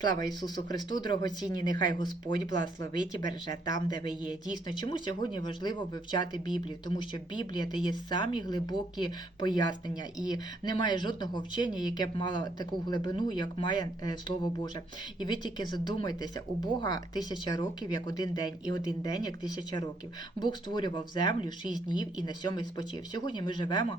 Слава Ісусу Христу, дорогоцінні, нехай Господь благословить і береже там, де ви є. Дійсно, чому сьогодні важливо вивчати Біблію? Тому що Біблія дає самі глибокі пояснення, і немає жодного вчення, яке б мало таку глибину, як має е, Слово Боже. І ви тільки задумайтеся, у Бога тисяча років як один день, і один день як тисяча років. Бог створював землю шість днів і на сьомий спочив. Сьогодні ми живемо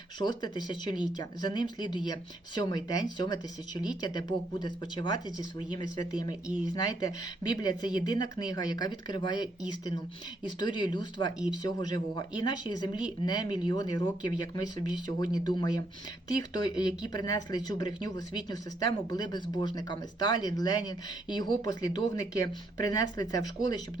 шосте тисячоліття. За ним слідує сьомий день, сьоме тисячоліття, де Бог буде спочивати зі своїми святими. І знаєте, Біблія це єдина книга, яка відкриває істину, історію людства і всього живого. І нашій землі не мільйони років, як ми собі сьогодні думаємо. Ті, хто які принесли цю брехню в освітню систему, були безбожниками. Сталін, Ленін і його послідовники принесли це в школи, щоб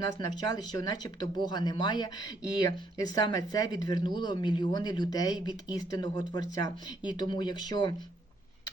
нас навчали, що, начебто, Бога немає, і саме це відвернуло мільйони людей від істинного творця. І тому, якщо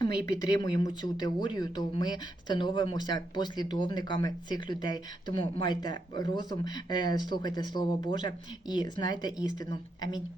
ми підтримуємо цю теорію, то ми становимося послідовниками цих людей. Тому майте розум, е, слухайте Слово Боже і знайте істину. Амінь.